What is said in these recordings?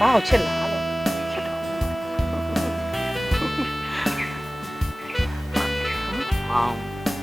မောင်ကိုချစ်လားလို့ချစ်တော့မောင်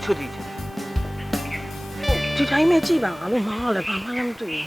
ချစ်တယ်ချစ်တယ်ဒီတိုင်းပဲကြည့်ပါငါလို့မောင်ကလည်းဘာမှလည်းမသိဘူး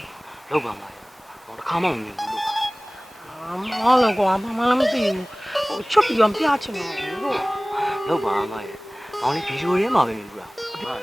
လောက်ပါမှာမောင်တစ်ခါမှမမြင်ဘူးလို့အာမောင်လည်းကွာဘာမှလည်းမသိဘူးဟိုချွတ်ပြီးတော့ပြချင်တော့ဘူးလို့လောက်ပါမှာရဲ့မောင်လေးဗီဒီယိုရဲမှာပဲမြင်ဘူးလားဟုတ်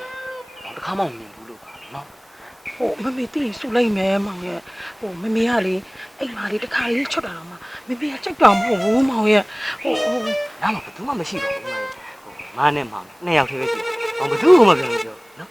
မောင်တစ်ခါမှမမြင်ဘူးလို့ပါနော် ဟိုမမေသိရင်စုလိုက်မယ်မောင်ရဲ့ဟိုမမေကလေအိမ်မှာလေတစ်ခါလေးချွတ်တာတော့မှမမေကကြိုက်တော့မဟုတ်ဘူးမောင်ရဲ့ဟိုဟိုနားမှာဘယ်သူမှမရှိပါဘူးမောင်ရဲ့ဟိုမားနဲ့မောင်နှစ်ယောက်တည်းပဲရှိတယ်မောင်ဘယ်သူမှမပြောဘူးပြောနော်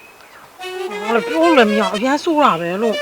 ငါလည်းပြောလို့မရအရင်ဆိုးတာပဲလို့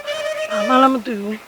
ဘာမှလည်းမသိဘူး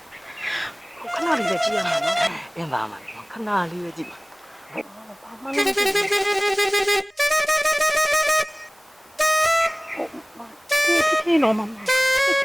ဟိုခဏလေးပဲကြည့်ရမှာနော်အင်းပါမှာခဏလေးပဲကြည့်ပါဘာမှလည်းမသိဘူးဟိုဖြစ်ဖြစ်တော့မမ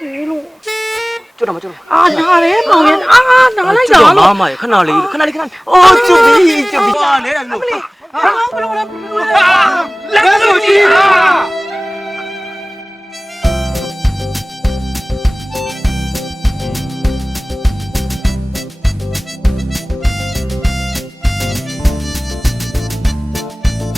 ဖြစ်ဖြစ်လို့ကျွတ်တော့မကျွတ်တော့အာနားရဲမောင်ရဲ့အာနားလိုက်တာကျွတ်လို့တော့မမရဲ့ခဏလေးခဏလေးခဏအော်ကျွတ်ပြီကျွတ်ပြီဟာလဲလို့ဘာလို့လဲလက်ဆိုကြီး